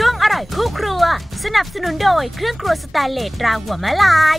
ช่วงอร่อยคู่ครัว สนับสนุนโดยเครื่องครัวสแตนเลสราหัวมะลาย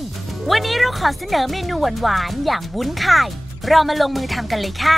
วันนี้เราขอเสนอเมนูหวานๆอย่างวุ้นไข่ เรามาลงมือทำกันเลยค่ะ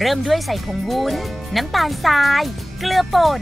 เริ่มด้วยใส่ผงวุ้น น้ำตาลทราย เกลือป่น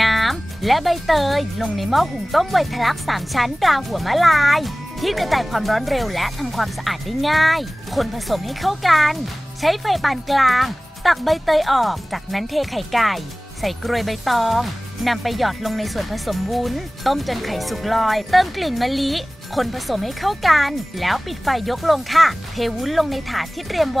น้ำ และใบเตย ลงในหม้อหุงต้มไวทะลักสามชั้นตราหัวมะลาย ที่กระจายความร้อนเร็วและทำความสะอาดได้ง่าย คนผสมให้เข้ากัน ใช้ไฟปานกลาง ตักใบเตยออก จากนั้นเทไข่ไก่ ใส่กรวยใบตอง นำไปหยอดลงในส่วนผสมวุ้น ต้มจนไข่สุกลอย เติมกลิ่นมะลิ คนผสมให้เข้ากัน แล้วปิดไฟยกลงค่ะ เทวุ้นลงในถาดที่เตรียมไ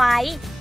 ว้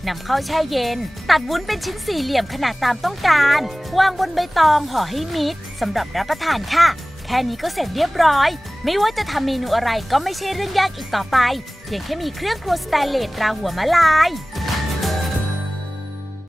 นำเข้าแช่เย็น ตัดวุ้นเป็นชิ้นสี่เหลี่ยมขนาดตามต้องการ วางบนใบตองห่อให้มิดสำหรับรับประทานค่ะ แค่นี้ก็เสร็จเรียบร้อย ไม่ว่าจะทำเมนูอะไรก็ไม่ใช่เรื่องยากอีกต่อไป เพียงแค่มีเครื่องครัวสแตนเลสตราหัวมะลาย